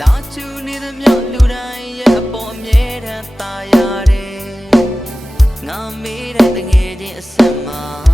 လာချူနေသမျှလူတိုင်းရဲ့အပေါ်အမြဲတမ်းตายရ ငါမေးတဲ့တငယ်ချင်းအစင်မာ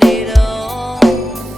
နေတော့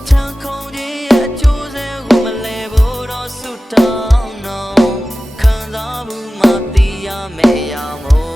ချမ်းခုံကြီးရဲ့အကျိုးစဲကိုမလဲဖို့တော့ဆုတောင်းတော့ခံစားမှုမှသိရမယ်ရမို့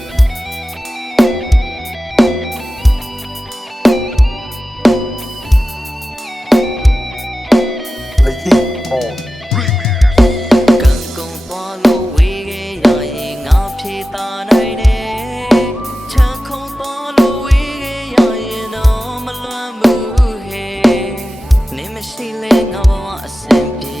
ရှိလဲငါဘဝအဆင်ပြေ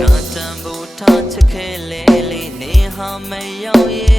ငါတန်ဖို့ထားချက်ခဲလေလေးနေဟာမရောက်ရဲ့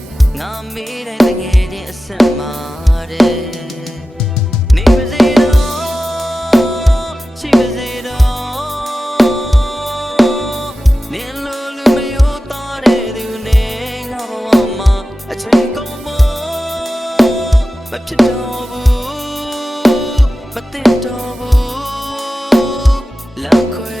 ဖြစ်တော့ဘူးမတင်တော့ဘူးလမ်းခွဲ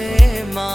မှာ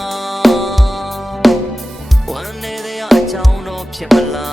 ဝမ်းနေတဲ့အကြောင်းတော့ဖြစ်မလာ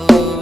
ဘူး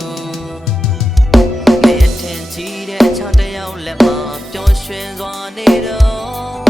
နေအထင်ကြီးတဲ့ချောင်းတစ်ယောက်လက်မှာပျော်ရွှင်စွာနေတော့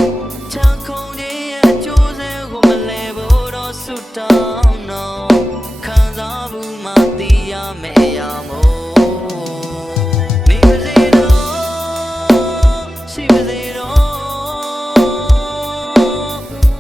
ချမ်းခုံကြီးရဲ့ကြိုးစဲကိုမလဲဖို့တော့ဆုတောင်းတော့ခံစားဘူးမှသိရမယ်ရမို့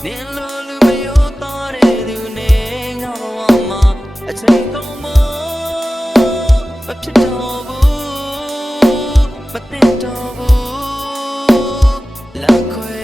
နင်လိုလူမယိုတော့တဲ့သူနဲ့ငါဘဝမှာအချိန်ကုန်မို့မဖြစ်တော့ဘူးမတင်တော့ဘူးလမ်းခွဲ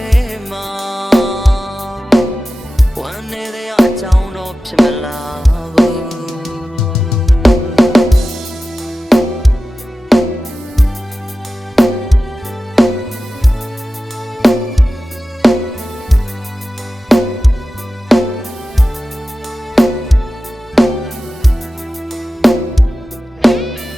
မှာဝမ်းနေတဲ့အကြောင်းတော့ဖြစ်မလာဘူး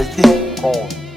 Let's Oh. on.